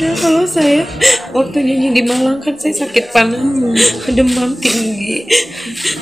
Kalau saya waktu nyanyi di Malang kan saya sakit panas, demam tinggi.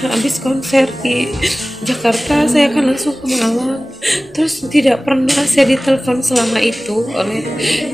Habis konser di Jakarta saya akan langsung ke Malang. Terus tidak pernah saya ditelepon selama itu oleh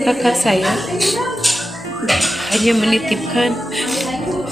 kakak saya. Hanya menitipkan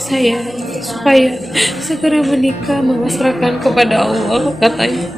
saya supaya segera menikah memasrahkan kepada Allah katanya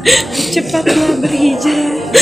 cepatlah berhijrah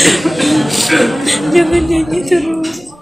jangan nyanyi terus